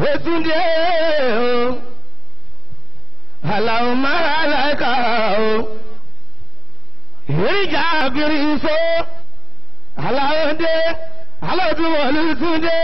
Wetunde o, Àlàó máa láìka o, ìrìjà abiri so, Àlàó dé, Àlàó tún wọlé túndé,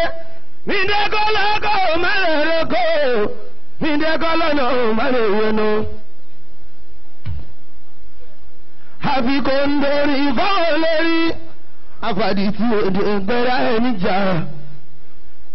Mìndé kọ́lọ́kọ́ máa lè rẹ́kọ̀, Mìndé kọ́lọ́nà máa lè wẹnu. Àfikò ń dorí fáwọn olórí, àfàdí tí òde gbẹ́ra ẹni jà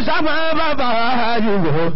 so sámà bàbá àjùbọ̀.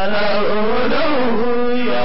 Aláwòlóhùn yọ.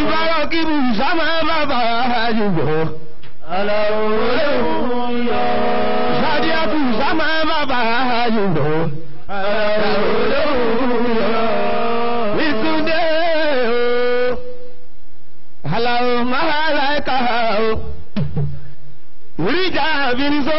Ìbáwọ̀ kíbu sámà bàbá àjùbọ̀. Aláwòlóhùn yọ. Sádíàkù sámà bàbá àjùbọ̀. Aláwòlóhùn yọ. Ìtúndé o. Aláwò máa láìka o. Ìrìjà àbínisó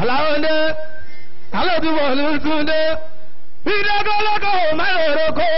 aláwọ̀dé alódùbọ̀ ló tún dé ìdẹ́kọ́lọ́kọ́ mẹ́rẹ̀ẹ́rẹ́kọ́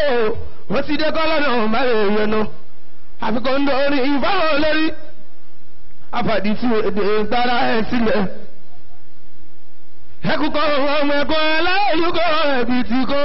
ó ti dẹ́kọ́lọ́nà mẹ́rẹ̀ẹ́rẹ́nu àfikún ń dorí ìbáwọ̀ lórí àfàdí tí èdè gbára ẹ̀ sílẹ̀. Ẹkùkọ́ ọmọ ẹ̀kọ́ aláìlúkọ́ ẹ̀bí tí kó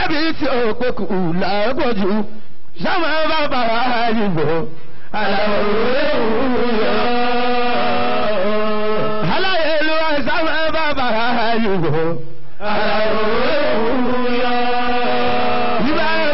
ẹ̀bí tí ó pé kù làápọ̀jù sáwọn bàbá àyìnbó aláwọ̀ aláyẹ̀lú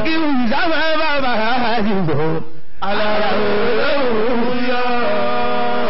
kí wù sáwọn bàbá àyùbọ̀. Àlàyé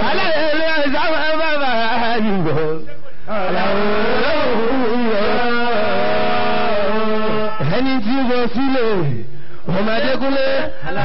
Aláyẹ̀lú sáwọn bàbá àyùbọ̀. Àlàyé Ẹni tí mo sílẹ̀. Ọmọdékúnlé,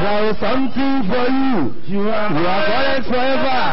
there is something for you. You are correct forever.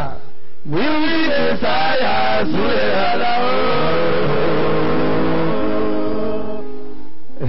Music Messiah, Sule Alao.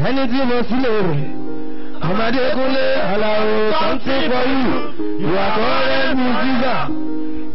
Ẹni tí mo sílẹ̀ rẹ̀, Ọmọdékúnlé, Alao, something for you. You are correct musician.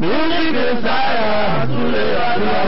Music Messiah, Sule Alao.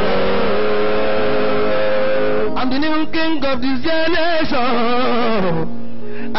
I'm the new king of this generation.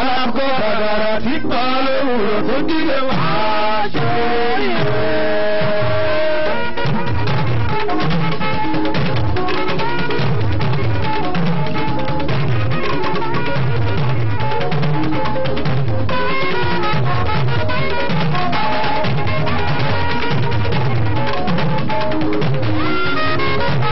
Alákọ̀ bàbàrà tí pa lóhùn tó dílé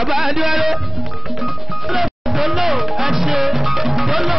bàbá adéwálé. Tolo ẹ ṣe tolo.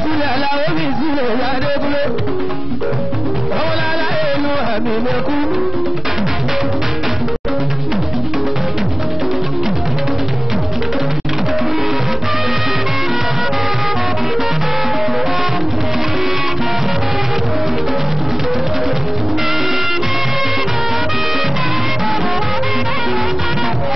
sílẹ̀ aláwọ̀ mi sílẹ̀ ládégúnlé. ọwọ́ lálá èlò àmì mẹ́kú.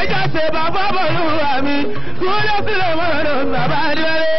Ẹjọ́ ṣe bàbá bọ̀lú àmì kúlẹ̀ sílẹ̀ mọ́rọ̀ bàbá adéwálé.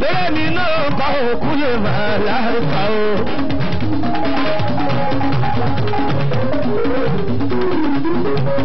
bẹ́ẹ̀ ni náà kọ́ òkú lè máa láǹfà o.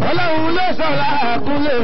ọlọ́run ló sọ̀rọ̀ àkúlẹ̀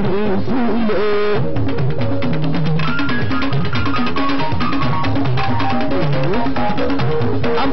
fún mi. I'm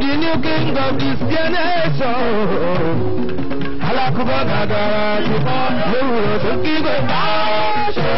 the new king of this generation. Alákùbọ̀ gàgàrà ti bọ́ lówùrọ̀ tó kígbe bá ṣe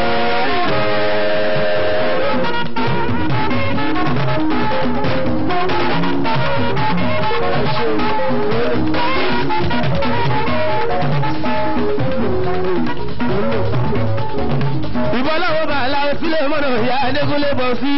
ìbọn láwọn bá aláwọ̀ sílẹ̀ mọ́nà ìyá adékúnlé bọ̀ sí.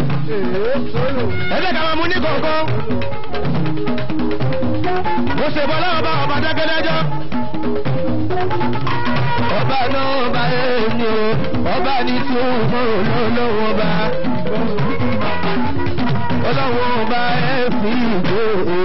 ẹgbẹ́ máa mú ní kọ̀ọ̀kan. Mo ṣèbọn láwọn bá ọba dákẹ́dájọ́. ọba náà ọba ẹni o ọba ní tí ó mọ olólùwọ́ ọba. ọlọ́wọ́ ọba ẹ fi ìgbé o.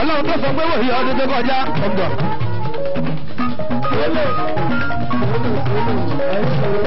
ọlọ́run tó sọ pé wòye ọdún tó kọjá ọgbọ̀n.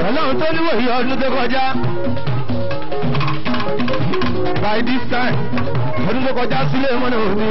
ọlọ́run tó níwò yí ọdún tó kọjá by this time ọdún tó kọjá sílé mọ́nà òní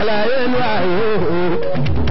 àlàyé ìlú ààyè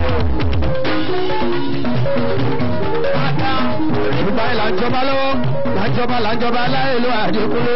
ìgbà yìí là ń jọba lọ́wọ́ là ń jọba là ń jọba aláyé ìlú àdékúnlé.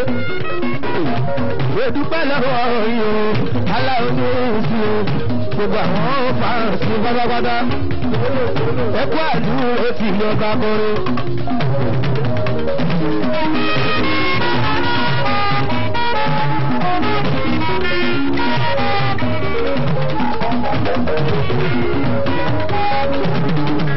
Ìdúpẹ́ lọ́wọ́ yìí o aláwọ̀ ní oṣù gbogbo àwọn fàǹsì pátápátá. Ẹkú àdúró ti yọba kọrin.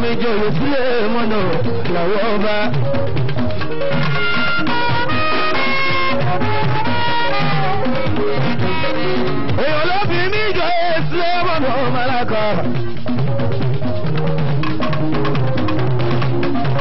Mi jọ òye sílẹ̀ mọ́nà làwọ̀ ọba. Èèyàn ló fi mí jọ òye sílẹ̀ mọ́nà màláka.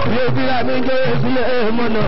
Ilé ìgbéra mi jọ òye sílẹ̀ mọ́nà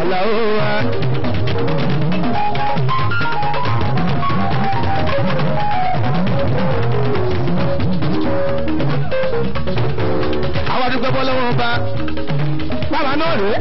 àlàó wa. Àwọn àdúgbò bọ́ lọ́wọ́ ọba. Báwa náà rèé.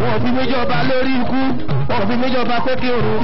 Wọn ò fi méjì ọba lórí ikú. Wọn ò fi méjì ọba kókè òru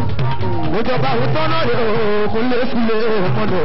ìjọba òótọ́ náà rèé. Òkun lé sílé mọ́nà.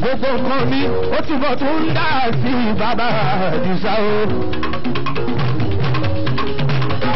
Gbogbo nǹkan mi ó túbọ̀ tó ń dá sí bàbá àdìsá o.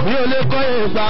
Mi ò lè kọ́ ìgbà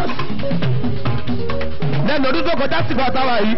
lẹ́nu ọdún tó kọjá sí bàtà wa yìí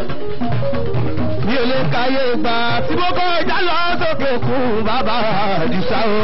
ò lè káyé ìgbà tí mo kọ́ ìjà lọ sókè kún bàbá àdìsá o.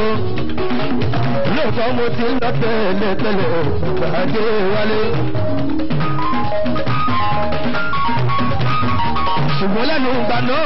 lóòótọ́ mo ti ń lọ tẹ́lẹ̀ tẹ́lẹ̀ gbàdé wálé. ṣùgbọ́n lẹ́nu ìgbà náà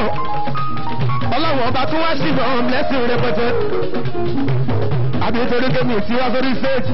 ọlọ́wọ́ ọba tó wá sí ìmọ̀ lẹ́sìn rẹpẹtẹ. àbí nítorí kémi tí wá sórí stage.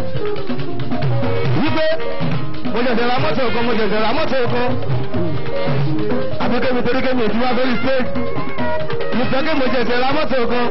wípé mo dẹ̀ra mọ́tò kan mo dẹ̀ra mọ́tò kan àbí kémi torí kémi tí wá sórí stage? Mo fẹ́ kí mo jẹ̀jẹ̀ ra mọ́tò kan.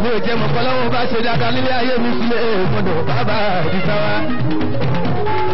Mi ò jẹ́ mọ̀ pọ́lọ́wọ́ bá ṣe dáadáa nílé ayé mi sílé èèmọ̀dọ̀ bàbá àdìsá wa.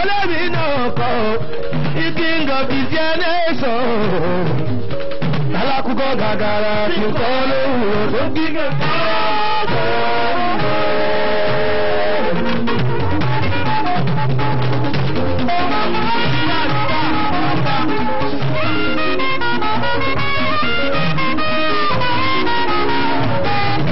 olórí náà kọ́ king of the generation. Alákùkọ gàgàrà kì í kọ́ lóhùn. Tó kíkẹ́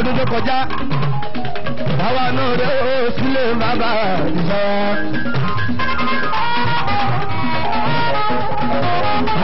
ọdún tó kọjá. Àwa náà rẹ̀ ó sílé bàbá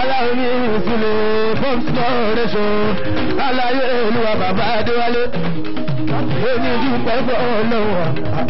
aláwo ní ìsìlẹ̀ ṣo. Aláyé olúwa bàbá adéwálé. Èmi dúpẹ́ fọlọ́hùn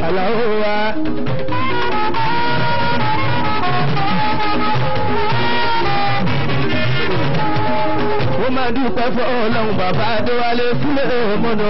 àlàó wa. Ó máa dúpẹ́ fún ọlọ́run bàbá adéwálé sílẹ̀ mọ́nà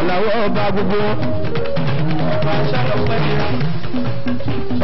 ọ̀làwọ̀ ọba gbogbo.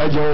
ẹjọ́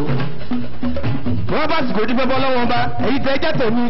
wọ́n bá sìkò dúpẹ́ bọ́ lọ́wọ́ ọba èyí tẹ́ jẹ́ tèmi.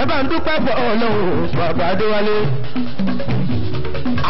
Ẹ bá ń dúpẹ́ fún ọlọ́run bàbá adéwálé.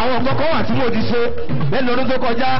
àwọn kọ̀ọ̀kan wà tí mo ti ṣe lẹ́nu ọdún tó kọjá.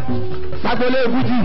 Sagbolé ebújì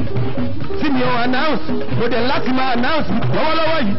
tí mi ò announce mo dẹ̀ láti máa announce lọ́wọ́lọ́wọ́ yìí.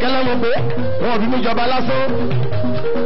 Kẹlẹ́ mo pé wọn ò fi mí jọba lásán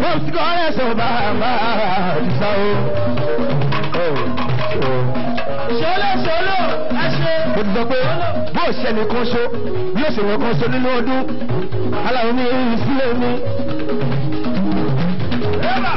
wọ́n ti kọ́ ẹ̀ sọ bá máa ṣá o. Ṣọlá ṣọlá ẹ ṣe. mo ti sọ pé bó ṣe nìkan ṣo bí ó ṣe nìkan ṣo nínú ọdún aláwo ní mi. Wọ́n.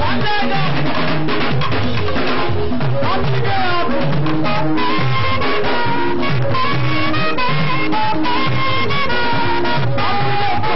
Wọ́n dé ọ̀bù.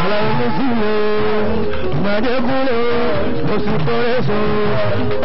aláwo ní ìsílẹ̀ màdékúnlẹ̀ oṣù kọ́rẹ́ sọ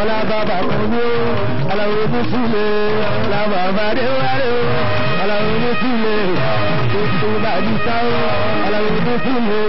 ọlá bàbá kan ní o aláwo ní ìsílẹ̀ ọlá bàbá dé wálé o aláwo ní ìsílẹ̀ oṣù bàbí sáwọ́ aláwo ní ìsílẹ̀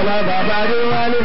ọlá bàbá dé wálé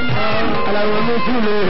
aláwo ní ìsílẹ̀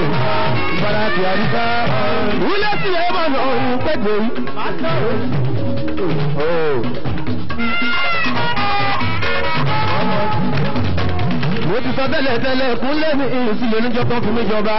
ìbára rí ká wúlẹ̀ sí ẹ̀ máa nà ọ̀hún pẹ̀lú mo ti sọ tẹ́lẹ̀ tẹ́lẹ̀ kúnlẹ̀ ní ìsìlẹ̀ oníjọba fún mi jọba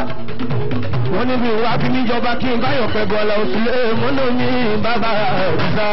wọ́n níbi ìwà fi mí jọba kí n báyọ̀ pẹ̀ bọ́lá òsìlẹ̀ mọ́nà mi bàbá ẹ̀ka.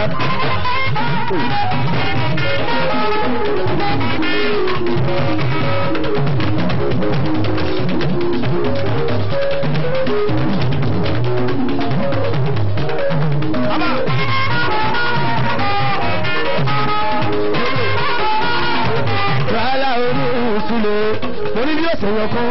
Orí bí òṣè yọ kan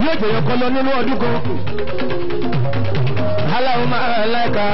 bí òṣè yọ kan lọ nínú ọdún kan. aláwọ̀ máa láìka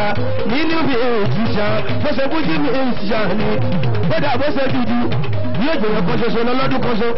nínú bí èsì ṣan bó ṣe bújú ní èsì ṣan ni bó ṣe dúdú bí òṣè yọ kan ṣoṣo lọ lọ́dún kan ṣo.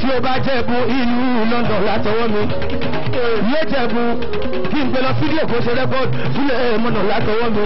tí o bá jẹ̀bù ìlú London látọwọ́ mi yóò jẹ̀bù kí n gbé lọ fídíò kó ṣe rẹ́kọ̀dù sílẹ̀ mọ́nà látọwọ́ mi.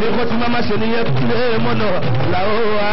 Nǹkan tí máa ṣe nìyẹn. Sílẹ̀ mọ́nà làwọn wa.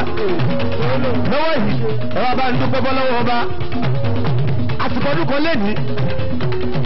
lọ́wọ́ yìí ẹ wá bá ń dúpẹ́ bọ́ lọ́wọ́ ọba. Ọdún kan lẹ́nìí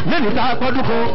lẹ́nìí tá a kọ́dún kan.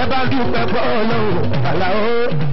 Ẹ bá dúpẹ́ bọ́ lọ́wọ́ àlàó.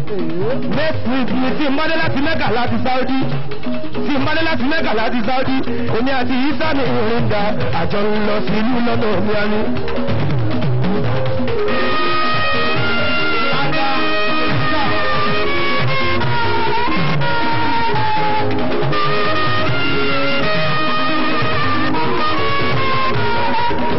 next week ni tí n bá dé láti mẹ́kà láti Saudi n bá dé láti mẹ́kà láti Saudi èmi àti isa mi ìrìn da àjọ ń lọ sí ìlú lọ́nà òmìnira ni.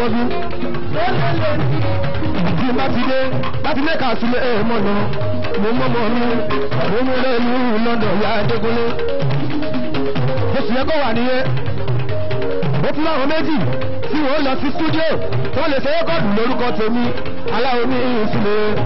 Náà kó súnmọ́ bí. bí n bá ti dé láti lẹ́ka sílẹ̀ ẹ̀ mọ̀nà mo mọ̀ mọ̀ mi mo mú lé ní London ya Adékúnlé. bó sì yẹ kó wà nìyẹn. ó tún láwọn méjì tí wọ́n lọ sí stúdíò wọ́n lè ṣe rékọ́dù lórúkọ tèmi aláwo ní ìsìlẹ̀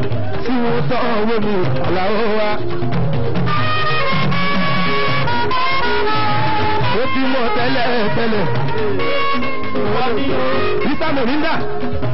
tí wọ́n sọ owó mi aláwo wa. ó ti mọ̀ tẹ́lẹ̀ tẹ́lẹ̀. Nípa Mòríńdà,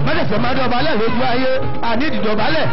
mọ́tẹ̀sẹ̀ máa dọ̀bálẹ̀ lójú ayé, àní ìdìdọ̀bálẹ̀.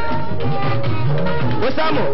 Ó sámọ̀,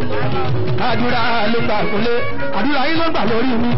àdúrà ló gbà kúnlé, àdúrà yín ló ń gbà lórí mi,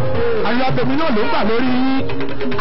àdúrà tèmi náà ló ń gbà lórí yín.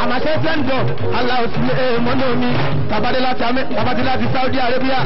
Àmàṣẹ Sẹ́ńdọ̀, aláwọ̀ sílẹ̀ mọ́nà mi, tàbádé láti Saudi Arabia.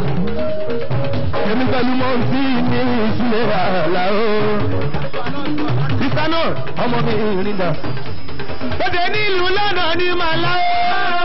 Èmi pẹ̀lú mọ́ sí mi ìṣúlẹ̀ àlà o. náà ọmọ mi ìrìn dà. Bẹ́ẹ̀ ní ìlú lọ́nà ní màlá o.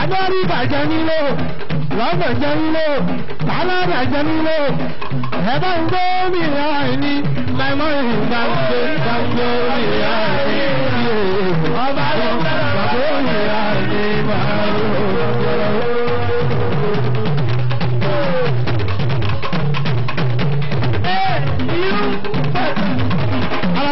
Àgbọ̀rí bàjẹ́ nílò, lọ́gbọ̀n jẹ́ nílò, tààlà bàjẹ́ nílò. Ẹ̀bá ń gbé mi àìní, láìmọ́ ìgbà ń gbé mi àìní. Ọba ló ń gbà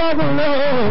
lọ́gùn lọ́wọ́.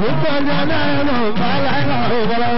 Púpọ̀ ní ọlọ́run báláìlà òbọ̀lọ́.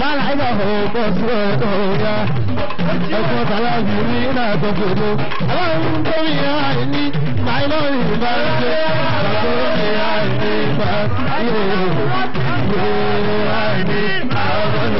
Báláìlà òbọ̀ sí ọ̀dọ̀ ọ̀gá. Ẹ̀kọ́ tàbí rí náà tó fòdó. Ọlọ́run tó rí àìní, máìlọ́ ìbá ṣe. Bàbá mi àìní bá yóò yóò àìní àwọn.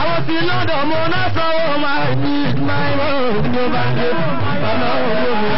Àwọn tí lọ́dọ̀ mo náà sọ́wọ́ máa ní máìlọ́ ní ó bá dé. Ọlọ́run tó rí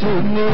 ṣe ní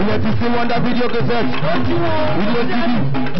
ilẹ̀ ti sí wọ́ndà fídíò cassette tv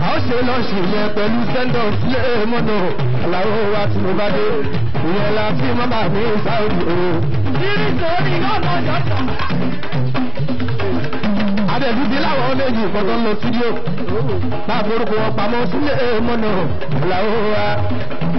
àwọn ṣe lọ ṣe yẹn pẹ̀lú sẹ́ńdọ̀ sílẹ̀ mọ́nà aláwọ̀ wa tí mo bá dé. Ìyẹn la fi mọ́mà mi sáwọ́dì o. Adẹ̀bí bí láwọn méjì kọ́kọ́ ń lọ fídíò náà forúkọ wọn pamọ́ sílẹ̀ mọ́nà aláwọ̀ wa.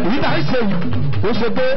Èyí tá ń ṣe yìí ó ṣe pé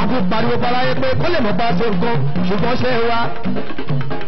àti pariwo balaye pé kó lè mọ̀ bá ṣe nǹkan ṣùgbọ́n ṣe wá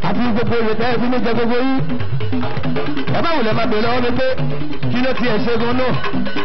àti gbogbo ìwé tẹ́ ẹbí níjẹ gbogbo yín. ẹ bá wùlẹ̀ máa bèèrè lọ́wọ́ mi pé kí ló ti ẹ̀ ṣe gan náà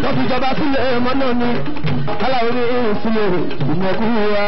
wọ́n fi jọba sílẹ̀ ẹ̀mọ́ náà ni aláwo ní ìhùn sílẹ̀ rẹ̀ ìmọ̀kú wa.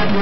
Ètò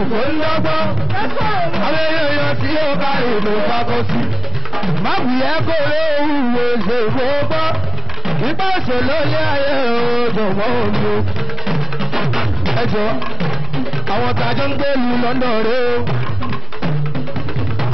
ìfò ńlọ́gbọ́n. Àwọn èèyàn tí ó kárí ìfò fakọ sí. Má bù yẹ kó lé òwúwo ṣèwọ́ bọ́. Nípa òṣèlú ilé ayé òjòwò omi. Ẹ jọ, àwọn tàjọ́ ń gbé lu London rè o.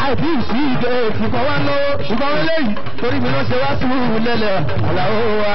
Àìbí ìsí ìdè òtùkọ́ wá náwó ṣùgbọ́n eléyìí torí mi ló ṣe wá sí ìwú lẹ́lẹ̀ àlàó wa.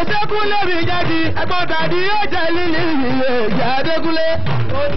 Ìṣẹ́kúnlé mi jáde, ẹgbọ́n tàbí yóò jẹ́ lílì ìrìnlẹ̀ ìjà Adékúnlé.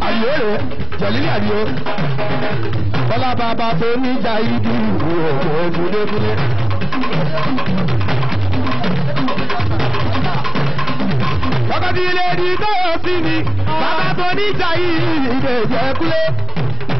Àyè rẹ̀ jẹ̀lílì àdìo. Bọ́lá bàbá tó níjà ìdí ìwò òkè ojú Dékúnlé. Wákàtí ilé di tọ́yọ̀ sí mi, bàbá tó níjà ìdí ìjẹ́kúnlé.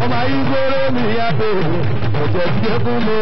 Ọmọ ìgboro mi yàtọ̀, ọ̀jẹ̀ Dékúnlé.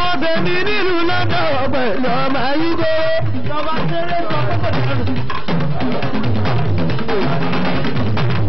Àwọn tèmi nílùú lọ́dọ̀ pẹ̀lú ọmọ ìgboro.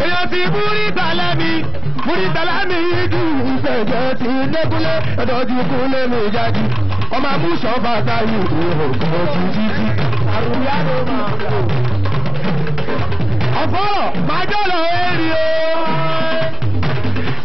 Èèyàn ti múríta lẹ́mi, múríta lẹ́mi ìdú ìṣẹ̀jẹ̀ ti lẹ́kúnlé, ẹ̀dọ́jú kúnlé mi jáde. Ọmọ amúṣọ bàtà ìlú òkú ojú títí. Ọ̀fọ́ máa jọ̀lọ̀ èrì o.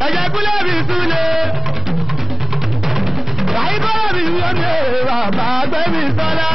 Ẹ̀jẹ̀ kúnlé mi túnlé. Àyíkọ́ mi lóde bàbá gbẹ́mí sọ́lá.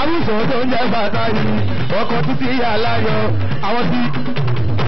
Awúsọ tó ń jẹ́ bàtà yìí, ọkọ̀ títí aláyọ̀, àwọn ti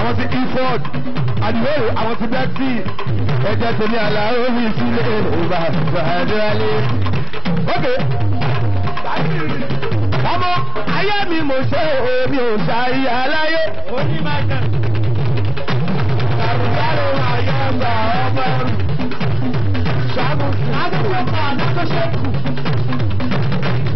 àwọn ti Iford, àdìwé àwọn ti Bẹ́tì, ẹ̀jẹ̀ tèmi àlàó mi sílé bàbá Adéwálé. Ókè. Ọmọ ayé mi mo ṣe omi ò ṣàyí aláyé. Onímọ̀jẹ̀. Dàrúdàrú ayé ọgbà ọmọ ẹrù.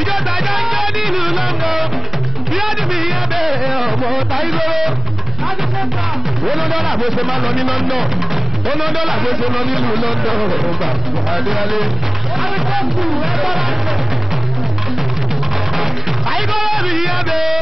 Ìjọba jẹ́ ń jẹ́ nínú lọ́nà, bí ó mi yẹ bẹ́ẹ̀ ọmọ táìgòrò. Wọ́n dọ́là bó ṣe máa lọ ní London. Wọ́n dọ́là bó ṣe lọ nílùú London. Ọba Adéwálé. Àyíkọ́lá mi yá bẹ́ẹ̀.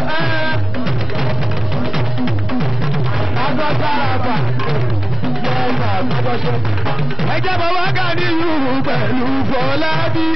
Ẹjẹ́ bọ̀ wá ká ní ìhù pẹ̀lú Fọlábí.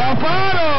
Ọ̀fọ́rọ̀.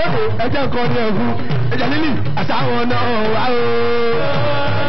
Òde ẹjẹ́ kan ní ẹ̀hú. Ẹjẹ́ lílì àtàwọn náà wá o.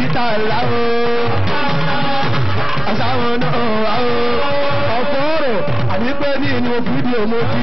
Níta ńlá o. Àtàwọn náà wá o. Ọ̀fọ́rọ̀ àbí pé ní inú fídíò mo ti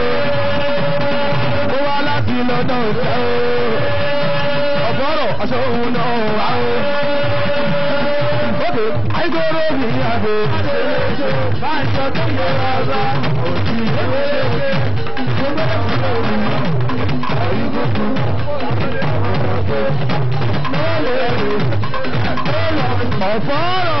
Ọ̀fọ́rọ̀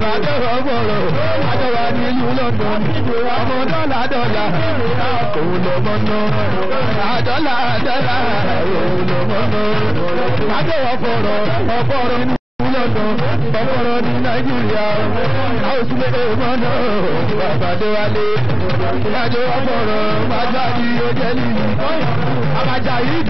Bàjọ́rọ̀ gbọ̀rọ̀ Àjọwà ní ìlú London Ọmọ dọ́là dọ́là Òun lọ mọ́ náà Àdọ́là dọ́là Òun lọ mọ́ náà Àjọwà fọ̀rọ̀ ọ̀fọ́rọ̀ ní ìlú London Ọ̀fọ́rọ̀ ní Nàìjíríà Àwòsílẹ̀ èèmọ̀ náà Bàbá Déwálé Àjọwà fọ̀rọ̀ Májá ní ojẹ́ lílì Àbájá yìí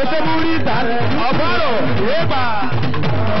Ètò múrí ìta Ọ̀fọ́rọ̀ Èèpà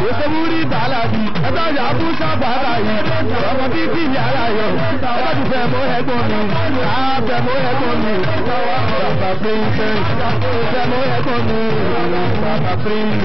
Múrí ìta Alábí Ẹgbẹ́ ọjà fún sábàárà yìí ọmọ tí kì í yàrá yọ ẹgbẹ́ ti fẹ́ mọ́ ẹ̀gbọ́n mi àfẹ́ mọ́ ẹ̀gbọ́n mi bàbá princess fẹ́ mọ́ ẹ̀gbọ́n mi bàbá prince.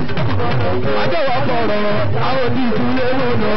Àjọwọ́ kọ̀rọ̀ àwọn òdì ìdílé lónà.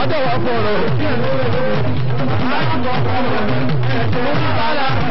Àjọwọ́ kọ̀rọ̀.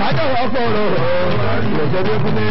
Àjọwọ́ kọ̀rọ̀. Ìrọ̀jẹ̀ bí mi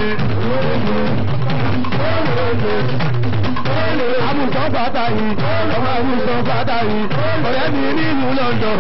àmùsọ̀ fàtà yìí ọmọ àmùsọ̀ fàtà yìí ọ̀rẹ́ mi ní ìlú London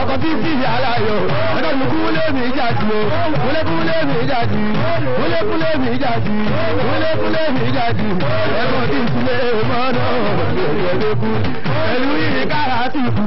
ọkọ̀ tí kì í yàrá yọ ẹ̀ka mi kúlé mi jáde o kúlé mi jáde kúlé kúlé mi jáde kúlé kúlé mi jáde ẹ̀kọ́ tí ìsúlé mọ́nà ìrẹ̀lẹ́kú pẹ̀lú yìí kára sí ikú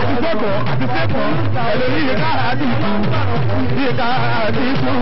àti sẹ́kọ̀ọ́ àti sẹ́kọ̀ọ́ pẹ̀lú yìí kára sí ikú yìí kára sí ikú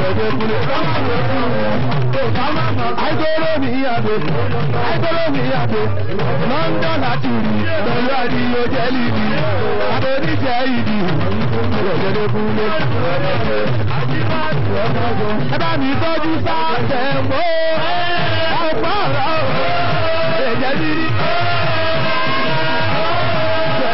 ìrẹ̀lẹ́kú àìgbóró mi yàgbé àìgbóró mi yàgbé London láti rí pẹ̀lú àdìyó jẹ́lì mi àbóníjẹ́ ìdí ìrọ̀jẹ̀dẹ̀ kúlé. ẹ bá mi tọ́jú sáfẹ̀ mọ́. Ọ̀pọ̀ ọ̀rọ̀ ẹ̀jẹ̀ rírí.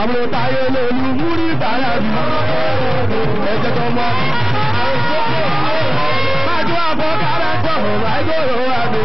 Àwọn táyé lórí múrí tààrà bí ẹjẹ́ tó mọ́. Májú àbọ̀ kára sọ̀rọ̀ láìgbòrò wà ní.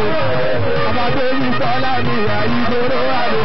Àbàtò yìí sọ́lá ní àyígbòrò wà ní.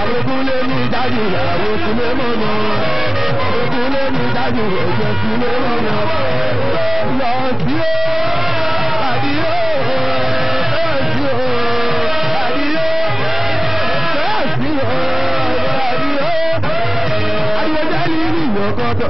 Àwọn kúlé ní ìdájú àwọn kúlé mọ́nà. Àwọn kúlé ní ìdájú ẹ̀jẹ̀ kúlé mọ́nà. Lọ sí ó, tó.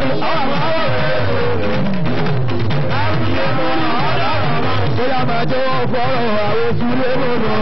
Bóyá máa jọwọ́ fọ́rọ̀ àwọn súlé mọ́nà.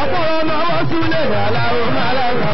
Ọ̀pọ̀lọ́ náà wọ́n súlé aláwọ̀ aláwọ̀.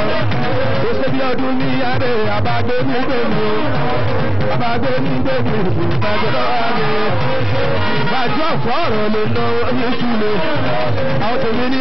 Ó ṣe bí ọdún ní abẹ́ àbágbé ní gbèmí. Àbágbé ní gbèmí ìbàjẹ́ lọ́wọ́ mi. Bàjẹ́ ọ̀fọ́ ọ̀rọ̀ ló náwó ní súlé. Àwọn tèmi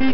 bí.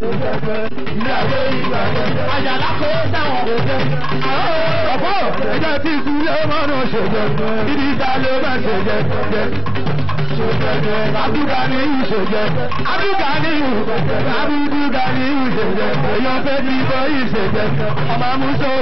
ìyàwó ìgbà jẹjẹ. àyàlá kò dáwọn. ọ̀pọ̀ ẹja tí ìsúlẹ̀ ọmọ náà ṣe jẹjẹ. ibi ìta ló máa ṣe jẹjẹ. Abúgbà ni ìṣèjẹ, abúgbà ni ìṣèjẹ, abúgbà ni ìṣèjẹ, èèyàn fẹ́ ti bọ́ ìṣèjẹ, ọmọ amúṣọ,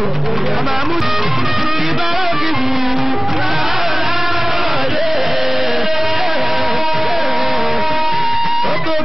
ọmọ amúṣọ, ìbára kìí.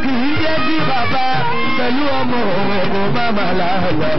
kì í jẹ́ bí bàbá pẹ̀lú ọmọ ẹ̀kọ́ bàbá làálà.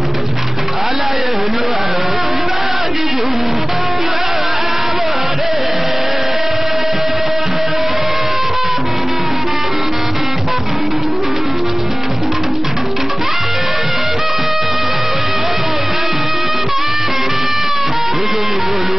Aláyé ìlú àwọn ìbá dìbò ìbá àbọ̀dé. Gbogbo ìlú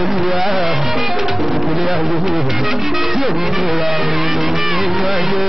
olúwa, ìpìlẹ̀ ayé tí lò wá, olórí ayé.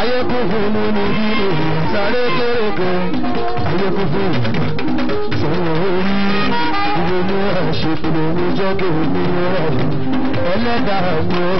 Ayé kún fún mi ní bílò, sáré kéréke, ayé kún fún mi. Sọ̀rọ̀ orí, ìrònú àṣepọ̀ ní jọ́gẹ̀ mi rẹ̀. Ẹlẹ́dàá mi ò.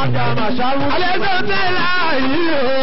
Alẹ́ tó tẹ́lá yìí o.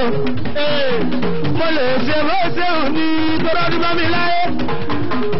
Mo lè ṣe bó ṣe ò ní tọ́rọ́ ní bá mi láyé.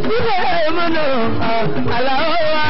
Sílẹ̀ ìmúnú àlàó wa.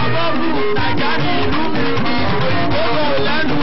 Àbọ̀bù Nàìjà ní ìlú mi òyìnbó kò lẹ́nu.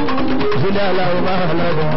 Sílẹ̀ àlàó máa lọ́wọ́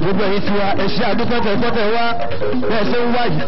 gbogbo ẹ̀yin tí wa ẹ̀ṣẹ́ àdúgbòtẹ̀ fọ́tẹ̀ wá bẹ́ẹ̀ ṣe ń wáyìí.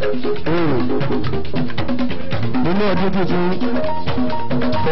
nínú ọdún tuntun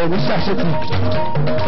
ẹ̀mí ṣàṣetì.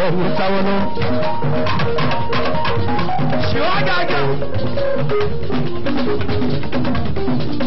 Ẹ̀mí táwọn náà. ṣíwájú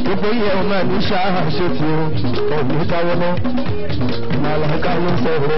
gbogbo yìí ẹ̀ máa ní ṣàṣetì ẹ̀mí táwọn náà. màláìka ló ń sọ̀rọ̀.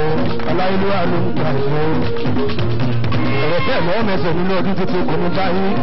Ń gbà fún ọ̀rọ̀ bẹ́ẹ̀ lọ́wọ́ mẹ́sẹ̀ nínú ọdún tuntun kò ní bá yín.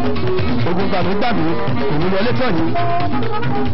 Ogun gbàmígbàmí kò ní wọlé tọ̀ yín.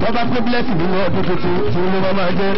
Wọ́n bá pé bílẹ̀sì nínú ọdún tuntun tí wọ́n bá máa jẹ́.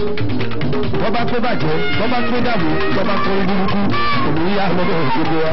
Wọ́n bá pé bàjẹ́ wọ́n bá pé dàbò wọ́n bá pé burúkú kò ní yá lọ́dọ̀ gbogbo wa.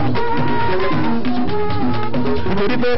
Nítorí pé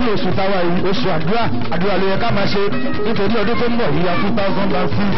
ní oṣù táwa yìí oṣù àdúrà àdúrà ló yẹ ká máa ṣe nítorí ọdún tó ń bọ̀ yíya two thousand and six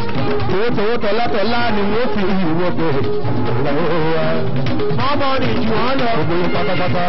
tòwótòwó tọ́látọ́lá ni wọ́n fi ìwọ bẹ̀rẹ̀ ìlàwọ́ wa ọmọ ní ìjù wọn lọ. gbogbo yín pátápátá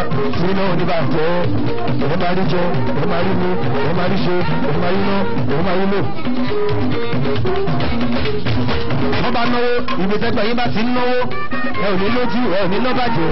nínú oníbàjẹ́ ẹ̀ máa rí jẹ ẹ̀ máa rí mu ẹ̀ máa rí ṣe ẹ̀ máa rí ná ẹ̀ máa rí lò. Wọ́n bá náwó ibi tẹ́gbà yín bá ti ń náwó. Ẹ ò ní lójú ẹ ò ní ná bàjẹ́.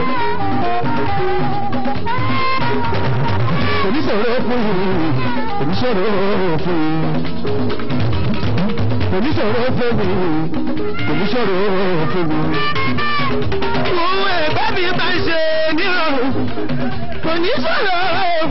oníṣòro fún yìí oníṣòro fún yìí oníṣòro fún yìí oníṣòro fún yìí òun ẹ̀gbẹ́ mi máa ń ṣe nírọ̀rùn kò sọ̀rọ̀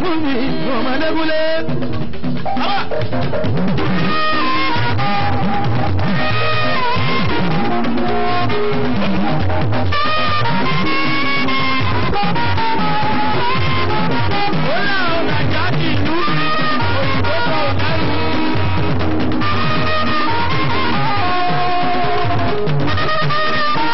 fún mi ọmọdébúlé.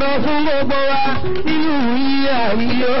Tọrọ fún gbogbo wa nínú iye àyíyó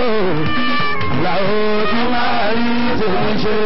làwọn tí máa rí tèmi ṣe.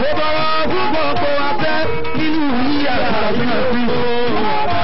mo tọrọ fún gbogbo wa fẹ́ nínú iye àyíyó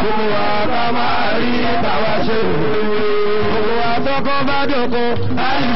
gbogbo wa ká máa rí tàwa ṣe. gbogbo wa tọkọ bá dọkọ kárí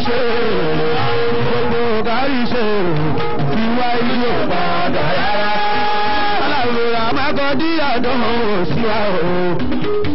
dí àdánwò sí àwò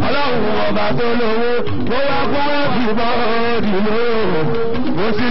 ọlọ́run ọba tó lówó mo wá fún ẹ̀fì bọ́ọ̀dì lówó mo sì.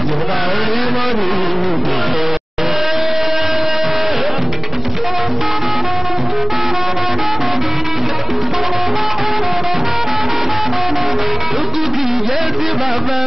Ikú kì í jẹ́ sí bàbá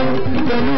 pẹ̀lú.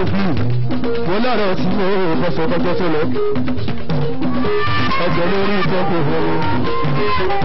Ó bí mo lọ́rọ̀ tí mo fẹ́ sọ kọjọ́ tó lọ. Ẹgbẹ́ lórí ìtọ́jú ìhòòhò.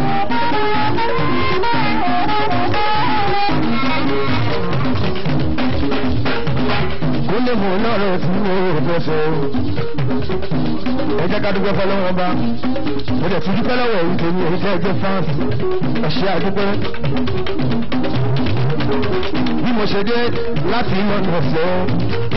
Ó lè mú lọ́rọ̀ tí mo sọ. Ẹ jẹ́ ká dúpẹ́ fọlọ́wọ́n bá. Mo dẹ̀ tún dúpẹ́ lọ́wọ́ òun tèmi òun fẹ́ gbé fáǹsì. Ẹ ṣe àdúpẹ́ mo ṣe dé láti ìmọ̀nà ọ̀sẹ̀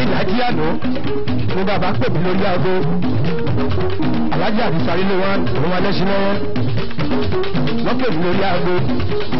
ìdájí àná ni bàbá pè mí lórí aago. Alájà àbísàrí ló wá òun alẹ́sìn lọ́wọ́ wọ́n pè mí lórí aago.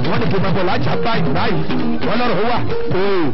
Wọ́n ní kí n máa bọ̀ lájà báyìí báyìí. Wọ́n lọ́rọ̀ wà ooo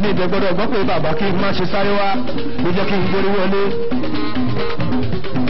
ní ìdẹ́gbọ́dọ̀ gbọ́ pé bàbá kí n má ṣe sáré wá. Ló jẹ́ kí n gbórí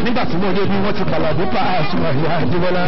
nígbà tí mo dé bí wọ́n ti pàlàbí pa àṣùwà ìyá àdébọ́lá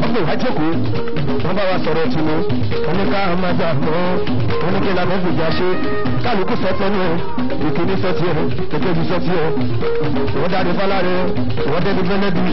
wọ́n pè wá jókòó. wọ́n bá wa sọ̀rọ̀ tìǹbù wọ́n ní ká máa jà mọ́. wọ́n ní kọ́ fìjà ṣe. kálukú sọ́tọ́ ní ìkíní sọ́tì ẹ̀ èkejì sọ́tì ẹ̀ wọ́n dáni fáláre wọ́n dẹ́ni fẹ́lẹ́bí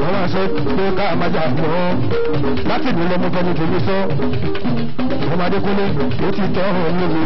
wọ́n máa sọ pé ká máa jà mọ́. láti ìlú lọ́mọ fẹ́ni tèmi sọ. wọ́n máa dékúnlé ó ti tọ́ ọ̀hún níbi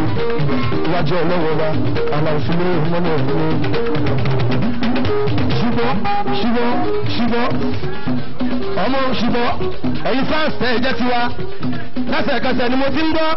iwájú ọlọ́wọ́ wa àlàó sílé mọ́nà òun ṣùgbọ́n ṣùgbọ́n ṣùgbọ́n ọmọ ṣùgbọ́n ẹ̀yin fans tẹ̀ ẹ jẹ́ tiwa. Lẹ́sẹ̀kẹsẹ̀ ni mo ti ń gbọ́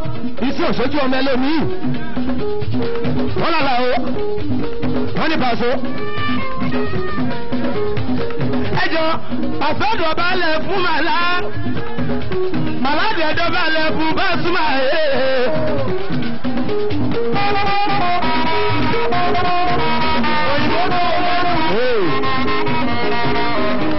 iṣẹ́ òṣojú ọmọ ẹlòmíì. Wọ́n lọ́la o wọ́n ní pàṣọ. ẹjọ́ àfẹ́dù ọba lẹ̀ fún màlá. Màlá dẹ̀dọ̀ bá lẹ̀ fún bá súnmọ́ ẹ̀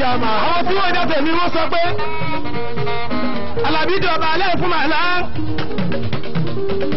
àwọn tí wọ́n jẹ́ tèmi wọ́n sọ pé alábí dọ̀bà alẹ́ fún màlá.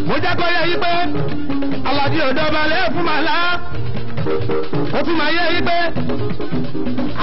Mo jẹ́ kọ́ yẹ yí pé alábí dọ̀bà alẹ́ fún màlá. Ó tún máa yẹ yí pé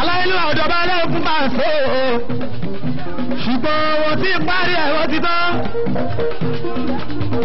aláìlú ọ̀dọ̀bà alẹ́ fún màṣó ṣùgbọ́n wọ́n ti parí ẹ̀ ti tán.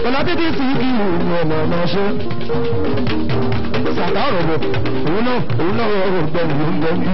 Pẹ̀lú títí sí kí ọ̀nà ọ̀nà ṣe sàtà ọ̀rọ̀ bọ̀ òun náà òun náà ọ̀rọ̀ gbẹ ìlú ń bẹ ń bí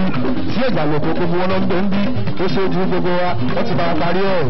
tí ẹ̀jà lọ kókó bí wọ́n náà ń bẹ ń bí ó ṣe ojú gbogbo wa wọ́n ti bá wa parí ẹ̀.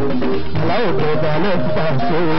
Aláwọ̀ tó ọba alẹ́ ṣe o.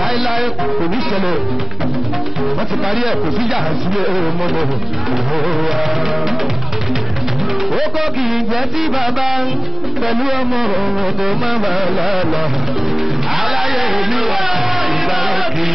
láéláé kò ní ṣẹlẹ̀. Wọ́n ti parí ẹ̀ kò sí yàrá sílé ẹ̀rọ mọ́tò. Kọ́ kì í jẹ́ sí bàbá pẹ̀lú ọmọ òun tó má bàa lọ́lọ́ aláyé ìlú wa ìgbà òkè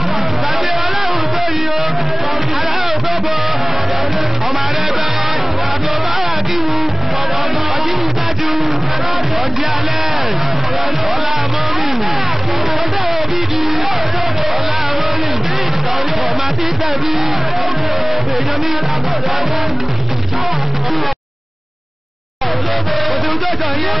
Òtún tó sọ yẹn.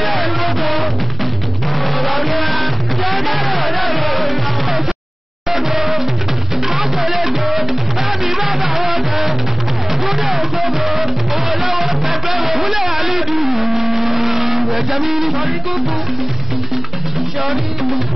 Múlẹ̀ àlejò ẹ̀jẹ̀ mi ní.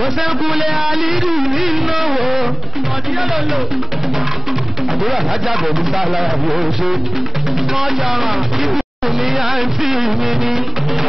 Òṣèkúnlẹ̀ àlejò ìnáwó. Àdúrà lájà bẹ̀rù bá lára ó ṣe. Wọ́n mi àǹtí mi ní.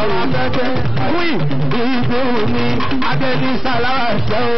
Ọ̀rọ̀ afẹ́fẹ́ wí ìgbé mi. Abẹ́ni sálára ṣẹ́ o.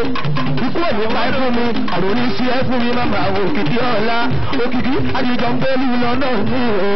Ikú òní pa ẹ́ fún mi. Àròní sí ẹ́ fún mi. Màmá òkìkí ọ̀la. Òkìkí àdìjọ ń gbẹ́lú lọ́nà ní o.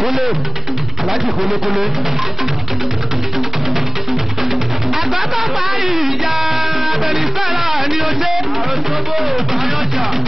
Kúlé aláàjì kúlékúlé. Àgbàbọ̀ pa ìjà abẹ́ni sálára ni ó ṣe.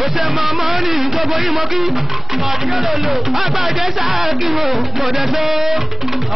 Ó ṣe mọ̀mọ́ ní gbogbo ìmọ̀ kí. Àgbàjẹ́ sáàkì wo mọ̀dẹ́sọ́.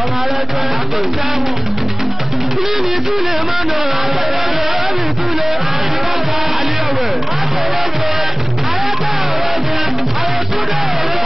Ọmọ rẹ̀ jẹ́ àkọsẹ́wọ̀n. Níbi túlẹ̀ mọ́nà ẹ̀rọ túlẹ̀ àlíọ̀wẹ̀.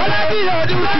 Ọlọ́bí ọdún sí ẹ̀jọ̀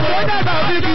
tó dàgbà títí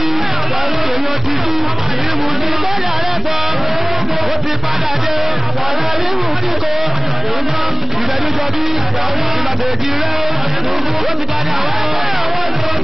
èèyàn títí ìmú ti lọ́yà rẹ̀ tọ́ ó ti padà dé ọ̀rọ̀ ìmú kíkó ìbẹ̀dújọ bí ìbàdèjì rẹ̀ ó ti padà wá ọ̀rọ̀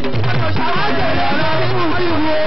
ìmú kíkó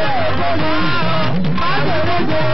ayọ́jọ́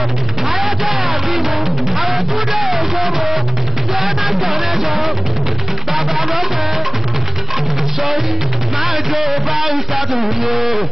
jó bá ìsàtún ní o.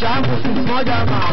Ṣáàpù sí mọ́jà máa.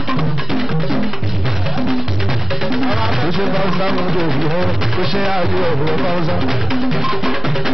Ó ṣe bá ń sáwọn ọdún òbí hàn, ó ṣe àárí ọ̀rọ̀ bá ń sá.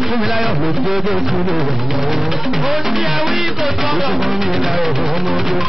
Fún mi láyọ̀ ló dé dé fún mi rẹ̀ lọ́wọ́. Ní ẹwí kò Ó ṣe tọ́lọ̀. fún mi láyọ̀ ọmọ ọdún.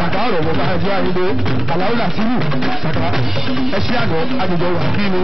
Sàkà ọ̀rọ̀ bá jẹ́ àyíndé, àlàó làtìlù, sàkà ẹṣẹ́ àná àjùjọ wà bí mi.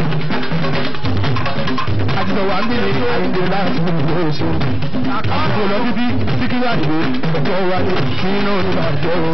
Àjùjọ wà bí mi àyíndé láti mú ìwé oṣù. Àkókò lọ bíbí síkírù àdìgbò ọjọ́ wáyé kí iná oníbàjẹ́ o.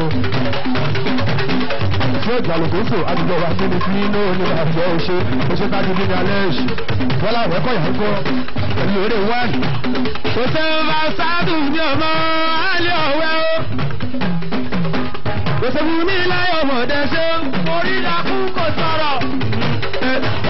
Fún ìgbàlódóso àjùjọ wà bí mi kí iná oníbàjẹ́ o ṣe oṣù kájú bí ní alẹ́ ẹ̀ṣù. Bọ́lá ìwẹ́kọ̀ yà ń kọ́ pẹ̀lú eré. Kò sẹ́wọ́n bá sáàdù ní ọmọ alẹ́ ọ̀wẹ́ o. Sẹ́wọ́n ní láyọ̀ ọmọdé ṣe. Orí lakú kò sọ̀rọ̀.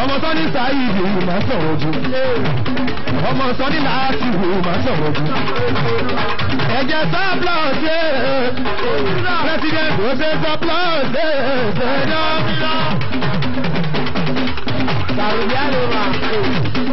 Ọmọ sọ ní sáyidì máa sọ̀rọ̀ jù. Ọmọ sọ ní láti wò máa sọ̀rọ̀ jù. Ẹ̀jẹ̀ sọ́plọ̀ọ̀dì President ó ṣe sọ́plọ̀ọ̀dì ṣẹ̀dọ̀. Sàrùbí àlùmá. Ó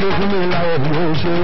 ṣe fún mi láwọ̀ bí ó ṣe.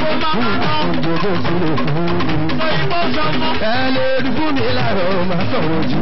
Fún máa lọ. ìgbòho tó sì lè fún mi. Òyìnbó sọmọ. Ẹ lè fún mi láwọ̀ máa sọ̀rọ̀ jù.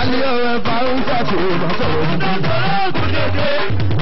Alẹ́ ọ̀rẹ́ bá ń sàkó máa sọ̀rọ̀ jù.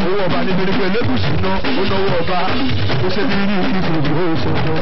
Owó ọba ní bíi pé lẹ́kùsì náà ó náwó ọba ó ṣe bí ní ìfìfì ìdúró ṣoṣo.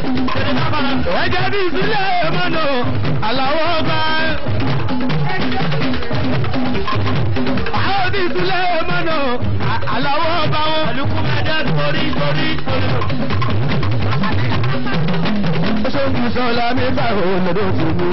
ẹ̀jẹ̀ bí ìsílẹ̀ mọ́nà àlàó ọba. Fi sọ́ọ́lá mi báwo lọ́dọ̀ òfurufú.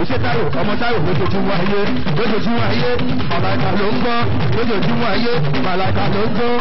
ó ṣe táyò ọmọ táyò lójoojúmọ́ ayé lójoojúmọ́ ayé màláìka ló ń gbọ́ lójoojúmọ́ ayé màláìka ló ń gbọ́.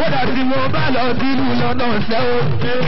Kódà tí mo bá lọ sínú lọ́nà ṣẹ́ o.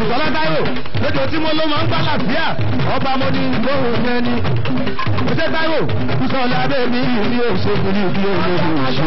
Ìsọlá táyò lójoojúmọ́ ló máa ń gbá làbíà. Ọba mo ní gbóhùn yẹn ni. ṣe táyò ìsọlá bẹ́ẹ̀ mi ní òṣèlú ní ìdí ológun ìṣe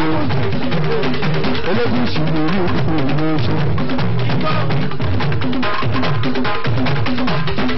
ológun ìṣèlú ní ìdí ìṣe.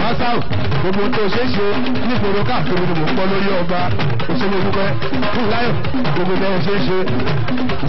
Masau, gbogbo tó ṣe é ṣe nígboro káàkiri ni mò gbọ́ lórí ọba. Òṣèlú dúpẹ́. Fún láyọ̀ gbogbo bẹ́ẹ̀ ṣe ṣe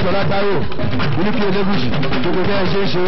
Sọlá Táíwò Bílíkì Elégùsì gbogbo bẹ́ẹ̀ ṣe é ṣe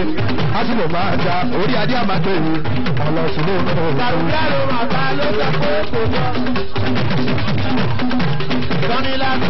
ásìkò máa ta orí adé àmàtó yìí ọ̀nà òsìlè ọ̀nà òsìlè. Sàrúdà ló máa bá ló sọ pé kò lọ. Sọ́ni láti.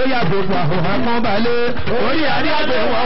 Ó yà gbogbo àhòhán kan balẹ̀ orí adé àgbẹ̀wò.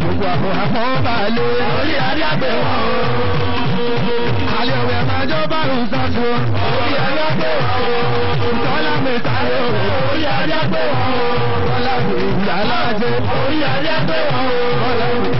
Gbogbo àhòhán kan balẹ̀ orí adé àgbẹ̀wò. Àlẹ́ òwe máa jọ bá òun sá wọn o. tọ́lá mi sáré o. Orí adé àgbẹ̀ wọn o. tọ́lá mi ìgbà láàjẹ. Orí adé àgbẹ̀ wọn o. tọ́lá mi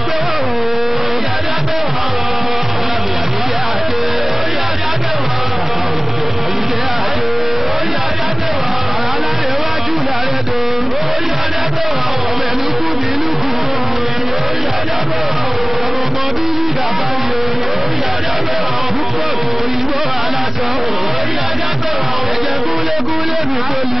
Hallelujah.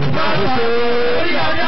Mi sọ̀rọ̀. Orí adé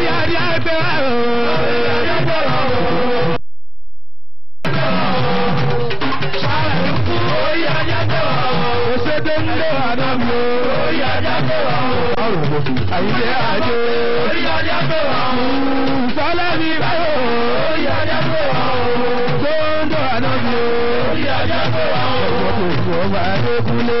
ọmọ Adékúnlé.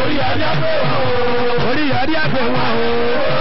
Orí adé àgbẹ̀ wọn o. Orí adé àgbẹ̀ wà o.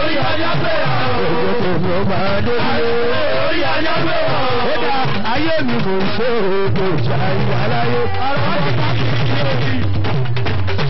Orí adé àgbẹ̀ wọn o. Ẹ̀wọ̀n kò fún ọmọ Adékúnlé. Orí adé àgbẹ̀ wọn o. Ó dá ayé mi kò ṣe o, kò ṣe àyè aláyé. Ọ̀rọ̀ ti ká kí ní èyí.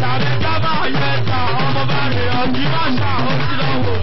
Tàbí ká máa yẹ ta ọmọ bá rè ọ̀dí máa ṣà ó sí lọ́wọ́.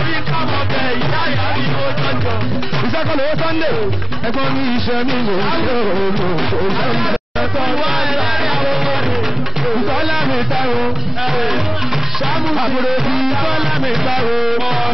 Orí káwọn bẹ̀ ìyá ìyá ni ó jọjọ. Iṣẹ́ kan lówó Sunday. Ẹ̀gbọ́n mi iṣẹ́ mi kò ṣe o, kò Ẹ̀tọ́ wá ọmọ rẹ̀. Ìtọ́lá mi táwo. Àbúrò bí ìtọ́lá mi táwo.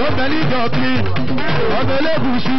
Ó bẹ ní ìjọ̀kí. Ọ̀dọ̀ olóògùsì.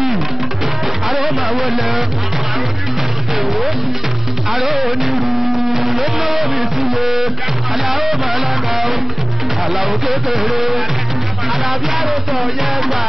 Àrò máa wọlé. Àrò onírú. Ló náwó mi síye. Àlàó máa lága o. Àlàó kékeré. Àlàbí àròsọ yẹn gbà.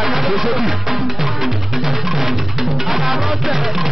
Àlàó tẹ̀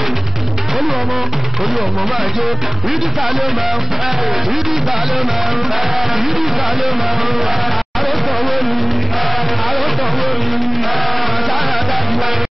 olú ọmọ olú ọmọ máa jó. Ìdíkà ló máa ń ìdíkà ló máa ń ìdíkà ló máa ń àròsọ̀wé mi àròsọ̀wé mi àtàrà dájú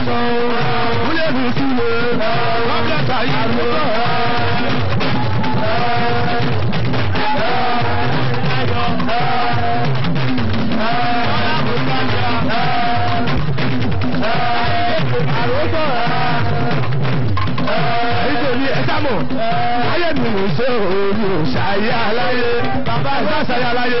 ayé mi ò ṣe òòlù ṣàyé aláyé bàbá ẹ̀ka ṣàyé aláyé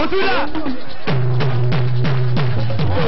òtún dà.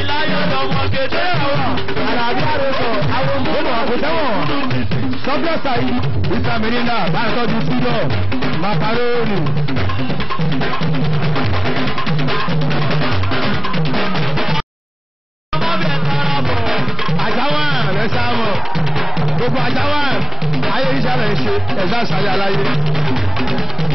Ìláyọ̀ lọ́mọ kéde ọ̀rọ̀. Àràbí àròsọ àwọn ọmọ àkótẹ́wọ̀n. Sọ́bíọ̀sà yìí, ìsàmìnira báyìí tọ́jú sílọ̀, màkàrónì. Ọmọ. Àjáwà rẹ̀ sáàmọ̀. Gbogbo àjáwà ayé iṣẹ́ rẹ̀ ṣe ẹ̀dá ìsàlẹ̀ aláyé.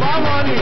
Báwo ni?